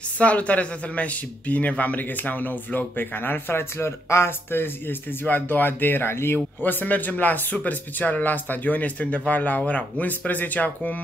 Salutare toată lumea și bine v-am regăsit la un nou vlog pe canal, fraților. Astăzi este ziua a doua de raliu. O să mergem la super specială la stadion, este undeva la ora 11 acum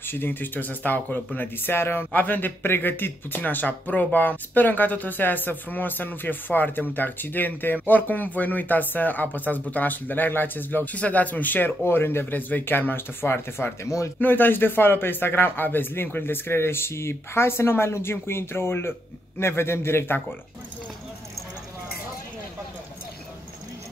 și din câte știu o să stau acolo până diseară. Avem de pregătit puțin așa proba. Sperăm ca totul să iasă frumos, să nu fie foarte multe accidente. Oricum, voi nu uitați să apăsați butonașul de like la acest vlog și să dați un share oriunde vreți voi, chiar mă ajută foarte, foarte mult. Nu uitați și de follow pe Instagram, aveți linkul în descriere și hai să nu mai lungim cu intro-ul, ne vedem direct acolo.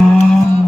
啊。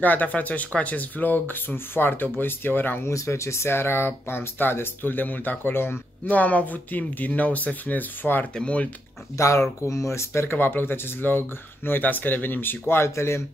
Gata, frate, și cu acest vlog sunt foarte obosit, e ora 11 seara, am stat destul de mult acolo. Nu am avut timp din nou să filmez foarte mult, dar oricum sper că v-a plăcut acest vlog, nu uitați că revenim și cu altele.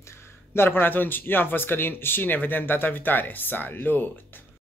Dar până atunci, eu am fost Călin și ne vedem data viitoare. Salut!